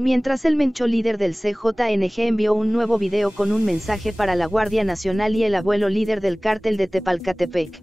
Mientras el Mencho líder del CJNG envió un nuevo video con un mensaje para la Guardia Nacional y el abuelo líder del cártel de Tepalcatepec.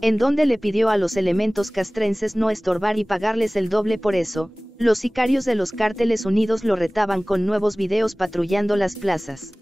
En donde le pidió a los elementos castrenses no estorbar y pagarles el doble por eso, los sicarios de los cárteles unidos lo retaban con nuevos videos patrullando las plazas.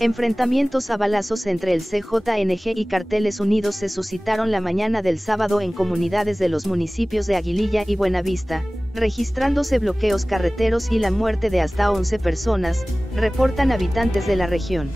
Enfrentamientos a balazos entre el CJNG y Carteles Unidos se suscitaron la mañana del sábado en comunidades de los municipios de Aguililla y Buenavista, registrándose bloqueos carreteros y la muerte de hasta 11 personas, reportan habitantes de la región.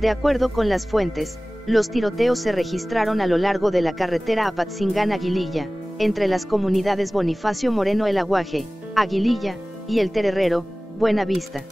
De acuerdo con las fuentes, los tiroteos se registraron a lo largo de la carretera Apatzingán-Aguililla, entre las comunidades Bonifacio Moreno El Aguaje, Aguililla, y El Terrero, Buena Vista.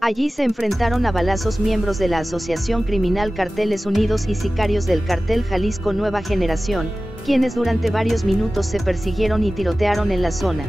Allí se enfrentaron a balazos miembros de la Asociación Criminal Carteles Unidos y sicarios del cartel Jalisco Nueva Generación, quienes durante varios minutos se persiguieron y tirotearon en la zona.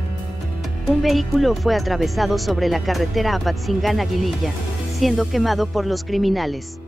Un vehículo fue atravesado sobre la carretera Apatzingán-Aguililla, siendo quemado por los criminales.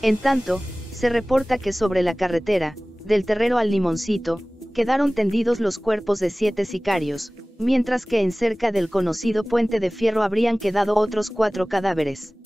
En tanto, se reporta que sobre la carretera, del Terrero al Limoncito, quedaron tendidos los cuerpos de siete sicarios, mientras que en cerca del conocido puente de fierro habrían quedado otros cuatro cadáveres.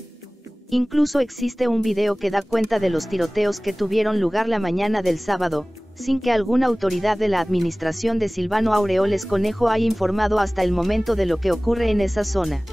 Incluso existe un video que da cuenta de los tiroteos que tuvieron lugar la mañana del sábado, sin que alguna autoridad de la administración de Silvano Aureoles Conejo haya informado hasta el momento de lo que ocurre en esa zona.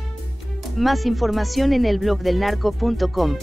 Más información en el blog del narco.com.